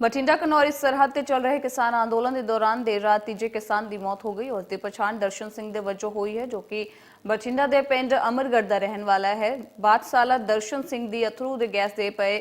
ਬਠਿੰਡਾ ਕਨੌਰੀ ਸਰਹੱਦ ਤੇ ਚੱਲ ਰਹੇ ਕਿਸਾਨ ਅੰਦੋਲਨ ਦੇ ਦੌਰਾਨ ਦੇਰ ਰਾਤ ਤੀਜੇ ਕਿਸਾਨ ਦੀ ਮੌਤ ਹੋ ਗਈ ਉਸ ਦੀ ਪਛਾਣ ਦਰਸ਼ਨ ਸਿੰਘ ਦੇ ਵਜੋਂ ਹੋਈ ਹੈ, ਜੋ ਕਿ ਬਠਿੰਡਾ ਦੇ ਪਿੰਡ ਅਮਰਗੜ੍ਹ ਦਾ ਰਹਿਣ ਵਾਲਾ ਹੈ। 62 ਸਾਲਾ ਦਰਸ਼ਨ ਸਿੰਘ ਦੀ ਅਥਰੂ ਦੇ ਗੈਸ ਦੇ ਪਏ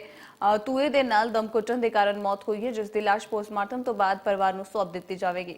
ਤੂਏ ਦੇ ਨਾਲ ਦਮ ਘੁੱਟਣ ਦੇ ਕਾਰਨ ਮੌਤ ਹੋਈ ਹੈ ਜਿਸ ਦੀ ਲਾਸ਼ ਪੋਸਟਮਾਰਟਮ ਤੋਂ ਬਾਅਦ ਪਰਿਵਾਰ ਨੂੰ ਸੌਂਪ ਦਿੱਤੀ ਜਾਵੇਗੀ।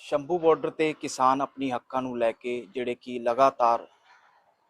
ਸ਼ੰਭੂ ਬਾਰਡਰ ਤੇ ਕਿਸਾਨ ਆਪਣੀ ਹੱਕਾਂ ਨੂੰ ਲੈ ਕੇ, ਜਿਹੜੇ ਕਿ ਲਗਾਤਾਰ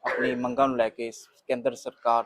ਆਪਣੀ ਮੰਗਾਂ ਨੂੰ ਲੈ ਕੇ ਕੇਂਦਰ ਸਰਕਾਰ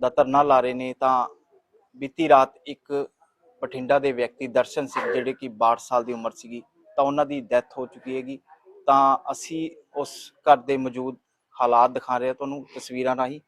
ਦਾ ਧਰਨਾ ਲਾ ਰਹੇ ਨੇ ਤਾਂ ਬੀਤੀ ਰਾਤ ਇੱਕ ਬਠਿੰਡਾ ਦੇ ਵਿਅਕਤੀ ਦਰਸ਼ਨ ਸਿੰਘ ਜਿਹੜੇ ਕਿ 62 ਸਾਲ ਦੀ ਉਮਰ ਸੀਗੀ ਤਾਂ ਉਹਨਾਂ ਦੀ ਡੈਥ ਹੋ ਚੁੱਕੀ ਹੈਗੀ। ਤਾਂ ਅਸੀਂ ਉਸ ਘਰ ਦੇ ਮੌਜੂਦ ਹਾਲਾਤ ਦਿਖਾ ਰਹੇ ਹਾਂ ਤੁਹਾਨੂੰ ਤਸਵੀਰਾਂ ਰਾਹੀਂ।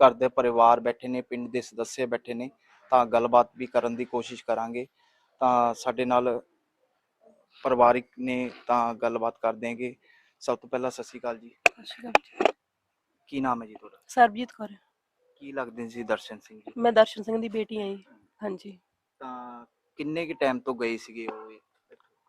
ਘਰ ਦੇ ਪਰਿਵਾਰ ਬੈਠੇ ਨੇ ਪਿੰਡ ਦੇ ਸਦੱਸਿਆ ਬੈਠੇ ਨੇ ਤਾਂ ਗੱਲਬਾਤ ਵੀ ਕਰਨ ਦੀ ਕੋਸ਼ਿਸ਼ ਕਰਾਂਗੇ। ਤਾਂ ਸਾਡੇ ਨਾਲ ਪਰਿਵਾਰਿਕ ਨੇ ਤਾਂ ਗੱਲਬਾਤ ਕਰ ਦੇਂਗੇ ਸਭ ਤੋਂ ਪਹਿਲਾਂ ਸਤਿ ਸ਼੍ਰੀ ਅਕਾਲ ਜੀ। ਕੀ ਨਾਮ ਹੈ ਜੀ ਤੁਹਾਡਾ? ਸਰਬਜੀਤ ਕੌਰ। ਕੀ ਲੱਗਦੇ ਸੀ ਦਰਸ਼ਨ ਸਿੰਘ ਜੀ? ਮੈਂ ਦਰਸ਼ਨ ਸਿੰਘ ਦੀ ਬੇਟੀ ਹਾਂ ਜੀ ਹਾਂਜੀ। ਤਾਂ ਕਿੰਨੇ ਕੁ ਟਾਈਮ ਤੋਂ ਗਏ ਸੀਗੇ ਉਹ ਇਹ?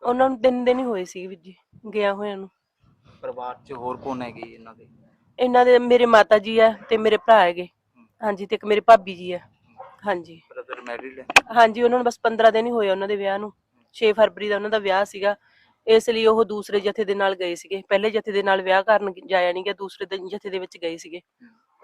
ਉਹਨਾਂ ਨੂੰ ਤਿੰਨ ਦਿਨ ਹੀ ਹੋਏ ਸੀ ਵੀਰ ਜੀ ਗਿਆ ਹੋਇਆਂ ਨੂੰ। ਪਰਿਵਾਰ 'ਚ ਹੋਰ ਕੌਣ ਹੈਗੇ ਜੀ ਇਹਨਾਂ ਦੇ? ਇਹਨਾਂ ਦੇ ਮੇਰੇ ਮਾਤਾ ਜੀ ਆ ਤੇ ਮੇਰੇ ਭਰਾ ਹੈਗੇ ਹਾਂਜੀ ਤੇ ਇੱਕ ਮੇਰੇ ਭਾਬੀ ਜੀ ਆ ਹਾਂਜੀ। ਬ੍ਰਦਰ ਮੈਰਿਡ ਹੈ? ਹਾਂਜੀ ਉਹਨਾਂ ਨੂੰ ਬਸ 15 ਦਿਨ ਹੀ ਹੋਏ ਉਹਨਾਂ ਦੇ ਵਿਆਹ ਨੂੰ 6 ਫਰਵਰੀ ਦਾ ਉਹਨਾਂ ਦਾ ਵਿਆਹ ਸੀਗਾ। ਇਸ ਲਈ ਉਹ ਦੂਸਰੇ ਜਥੇ ਦੇ ਨਾਲ ਗਏ ਸੀਗੇ ਪਹਿਲੇ ਜਥੇ ਦੇ ਨਾਲ ਵਿਆਹ ਕਰਨ ਜਾਇਆ ਨਹੀਂ ਗਿਆ ਦੂਸਰੇ ਦੇ ਜਥੇ ਦੇ ਵਿੱਚ ਗਏ ਸੀਗੇ।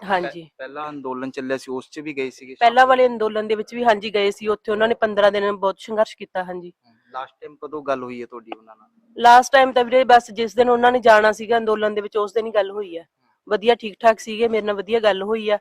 ਹਾਂਜੀ। ਪਹਿ- ਪਹਿਲਾ ਅੰਦੋਲਨ ਚੱਲਿਆ ਸੀ ਉਸ 'ਚ ਵੀ ਗਏ ਸੀਗੇ ਪਹਿਲਾਂ ਵਾਲੇ ਅੰਦੋਲਨ ਦੇ ਵਿੱਚ ਵੀ ਹਾਂਜੀ ਗਏ ਸੀ ਉੱਥੇ ਉਹਨਾਂ ਨੇ 15 ਦਿਨ ਬਹੁਤ ਸੰਘਰਸ਼ ਕੀਤਾ ਹਾਂਜੀ। ਲਾਸਟ ਟਾਈਮ ਕਦੋਂ ਗੱਲ ਹੋਈ ਹੈ ਤੁਹਾਡੀ ਉਹਨਾਂ ਨਾਲ? ਲਾਸਟ ਟਾਈਮ ਤਾਂ ਵੀਰੇ ਬਸ ਜਿਸ ਦਿਨ ਉਹਨਾਂ ਨੇ ਜਾਣਾ ਸੀਗਾ ਅੰਦੋਲਨ ਦੇ ਵਿੱਚ ਉਸ ਦਿਨ ਹੀ ਗੱਲ ਹੋਈ ਆ ਵਧੀਆ ਠੀਕ ਠਾਕ ਸੀਗੇ ਮੇਰੇ ਨਾਲ ਵਧੀਆ ਗੱਲ ਹੋਈ ਆ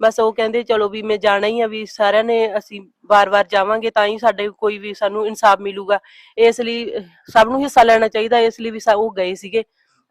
ਬਸ ਉਹ ਕਹਿੰਦੇ ਚਲੋ ਵੀ ਮੈਂ ਜਾਣਾ ਹੀ ਆ ਵੀ ਸਾਰਿਆਂ ਨੇ ਅਸੀਂ ਵਾਰ-ਵਾਰ ਜਾਵਾਂਗੇ ਤਾਂ ਹੀ ਸਾਡੇ ਕੋਈ ਵੀ ਸਾਨੂੰ ਇਨਸਾਫ ਮਿਲੂਗਾ। ਇਸ ਲਈ ਸਭ ਨੂੰ ਹਿੱਸਾ ਲੈਣਾ ਚਾਹੀਦਾ ਇਸ ਲਈ ਵੀ ਉਹ ਗਏ ਸੀਗੇ।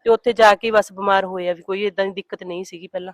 ਤੇ ਉੱਥੇ ਜਾ ਕੇ ਬਸ ਬਿਮਾਰ ਹੋਏ ਆ ਵੀ ਕੋਈ ਇਦਾਂ ਦੀ ਦਿੱਕਤ ਨਹੀਂ ਸੀਗੀ ਪਹਿਲਾਂ।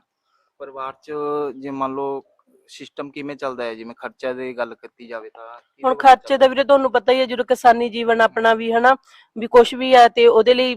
ਪਰਿਵਾਰ 'ਚ ਜੇ ਮੰਨ ਲਓ ਸਿਸਟਮ ਕਿਵੇਂ ਚੱਲਦਾ ਹੈ? ਜਿਵੇਂ ਖਰਚਾ ਦੀ ਗੱਲ ਕੀਤੀ ਜਾਵੇ ਤਾਂ ਕਿਹਦੇ ਹੁਣ ਵੱਲੋਂ ਖਰਚੇ? ਦਾ ਵੀਰੇ ਤੁਹਾਨੂੰ ਪਤਾ ਹੀ ਹੈ ਜਦੋਂ ਕਿਸਾਨੀ ਜੀਵਨ ਆਪਣਾ ਵੀ ਹਨਾ ਵੀ ਕੁਝ ਵੀ ਹੈ ਤੇ ਉਹਦੇ ਲਈ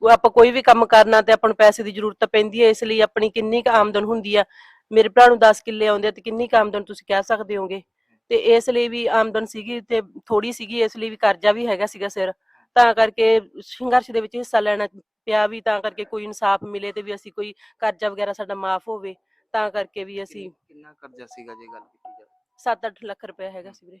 ਆਪਾਂ ਕੋਈ ਵੀ ਕੰਮ ਕਰਨਾ ਤੇ ਆਪਾਂ ਨੂੰ ਪੈਸੇ ਦੀ ਜ਼ਰੂਰਤ ਪੈਂਦੀ ਹੈ ਇਸ ਲਈ ਆਪਣੀ ਕਿੰਨੀ ਕੁ ਆਮਦਨ ਹੁੰਦੀ ਆ ਮੇਰੇ ਭਰਾ ਨੂੰ 10 ਕਿੱਲੇ ਆਉਂਦੇ ਆ ਤੇ ਕਿੰਨੀ ਕੁ ਆਮਦਨ ਤੁਸੀਂ ਕਹਿ ਸਕਦੇ ਹੋਗੇ? ਤੇ ਇਸ ਲਈ ਵੀ ਆਮਦਨ ਸੀਗੀ ਤੇ ਥੋੜੀ ਸੀਗੀ ਇਸ ਲਈ ਵੀ ਕਰਜ਼ਾ ਵੀ ਹੈਗਾ ਸੀਗਾ ਸਿਰ। ਤਾਂ ਕਰਕੇ ਸੰਘਰਸ਼ ਦੇ ਵਿੱਚ ਹਿੱਸਾ ਲੈਣਾ ਪਿਆ ਵੀ ਤਾਂ ਕਰਕੇ ਕੋਈ ਇਨਸਾਫ ਮਿਲੇ ਤੇ ਵੀ ਅਸੀਂ ਕੋਈ ਕਰਜ਼ਾ ਵਗੈਰਾ ਸਾਡਾ ਮਾਫ ਹੋਵੇ ਤਾਂ ਕਰਕੇ ਵੀ ਅਸੀਂ ਕਿੰਨ- ਕਰਜ਼ਾ ਸੀਗਾ ਜੇ ਗੱਲ ਕੀਤੀ ਜਾਵੇ? 7-8 ਲੱਖ ਰੁਪਏ ਹੈਗਾ ਸੀ ਵੀਰੇ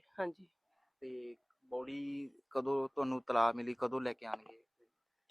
ਹਾਂਜੀ। ਤੇ ਬੋਡੀ ਕਦੋਂ ਤੁਹਾਨੂੰ ਤਲਾ ਮਿਲੀ ਕਦੋਂ ਲੈ ਕੇ ਆਣਗੇ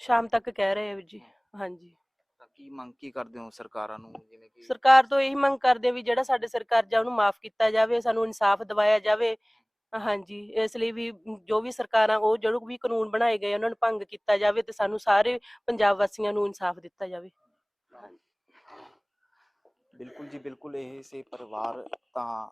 ਸ਼ਾਮ ਤੱਕ ਕਹਿ ਰਹੇ ਆ ਵੀਰ ਜੀ ਹਾਂਜੀ। ਤਾਂ ਕੀ ਮੰਗ ਕੀ ਕਰਦੇ ਹੋ ਸਰਕਾਰਾਂ ਨੂੰ ਜਿਵੇਂ ਕਿ ਸਰਕਾਰ ਤੋਂ ਇਹੀ ਮੰਗ ਕਰਦੇ ਆ ਵੀ ਜਿਹੜਾ ਸਾਡੇ ਸਿਰ ਕਰਜ਼ਾ ਉਹਨੂੰ ਮਾਫ ਕੀਤਾ ਜਾਵੇ ਸਾਨੂੰ ਇਨਸਾਫ ਦਿਵਾਇਆ ਜਾਵੇ ਹਾਂਜੀ, ਇਸ ਲਈ ਵੀ ਜੋ ਵੀ ਸਰਕਾਰਾਂ ਉਹ ਜਿਹੜੇ ਵੀ ਕਾਨੂੰਨ ਬਣਾਏ ਗਏ ਉਹਨਾਂ ਨੂੰ ਭੰਗ ਕੀਤਾ ਜਾਵੇ ਤੇ ਸਾਨੂੰ ਸਾਰੇ ਪੰਜਾਬ ਵਾਸੀਆਂ ਨੂੰ ਇਨਸਾਫ ਦਿੱਤਾ ਜਾਵੇ। ਬਿਲਕੁਲ ਜੀ, ਬਿਲਕੁਲ ਇਹ ਸੇ ਪਰਿਵਾਰ ਤਾਂ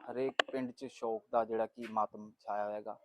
ਹਰੇਕ ਪਿੰਡ 'ਚ ਸ਼ੋਕ ਦਾ ਜਿਹੜਾ ਕਿ ਮਾਤਮ ਛਾਇਆ ਹੋਏਗਾ।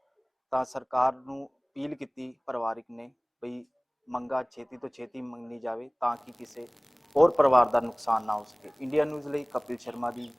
ਤਾਂ ਸਰਕਾਰ ਨੂੰ ਅਪੀਲ ਕੀਤੀ ਪਰਿਵਾਰਿਕ ਨੇ ਬਈ ਮੰਗਾ ਛੇਤੀ ਤੋਂ ਛੇਤੀ ਮੰਗਣੀ ਜਾਵੇ ਤਾਂ ਕਿ ਕਿਸੇ ਹੋਰ ਪਰਿਵਾਰ ਦਾ ਨੁਕਸਾਨ ਨਾ ਹੋ ਸਕੇ। ਇੰਡੀਆ ਨਿਊਜ਼ ਲਈ ਕਪਿਲ ਸ਼ਰਮਾ ਦੀ